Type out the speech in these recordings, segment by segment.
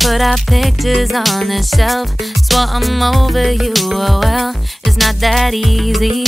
Put our pictures on the shelf. Swore I'm over you. Oh well, it's not that easy.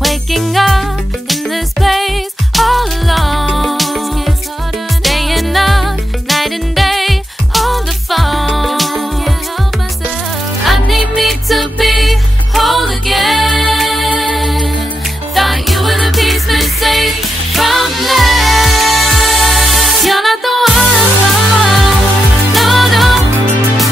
Waking up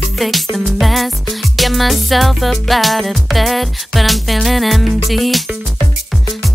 fix the mess. Get myself up out of bed, but I'm feeling empty.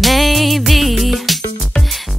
Maybe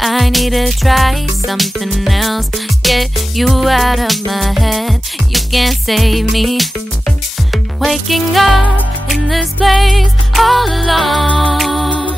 I need to try something else. Get you out of my head. You can't save me. Waking up in this place all alone.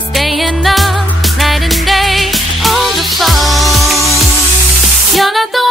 Staying up night and day on the phone. You're not the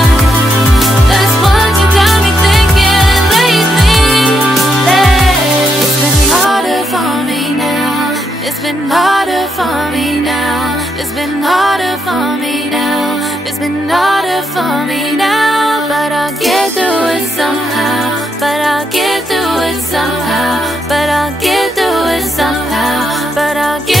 It's been harder for me now. It's been harder for me now. It's been harder for me now. But I'll get through it somehow. But I'll get through it somehow. But I'll get through it somehow. But I'll get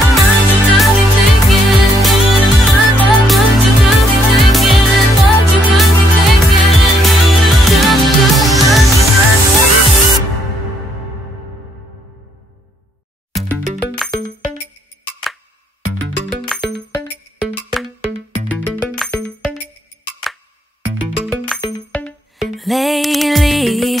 Lately,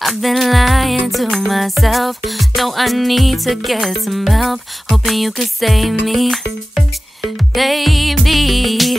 I've been lying to myself. No, I need to get some help. Hoping you could save me, baby.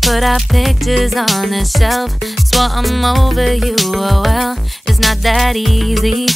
Put our pictures on the shelf. Swore I'm over you. Oh well, it's not that easy.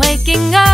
Waking up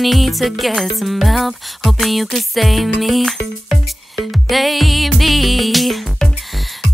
need to get some help. Hoping you could save me, baby.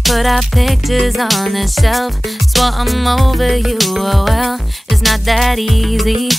Put our pictures on the shelf. Swore I'm over you, oh well, it's not that easy.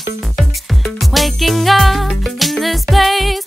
Waking up in this place.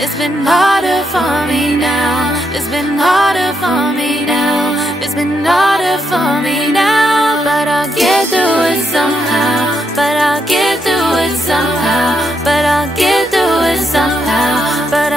It's been harder for me now. It's been harder for me now. It's been harder for me now. But I'll get through it somehow. But I'll get through it somehow. But I'll get through it somehow. But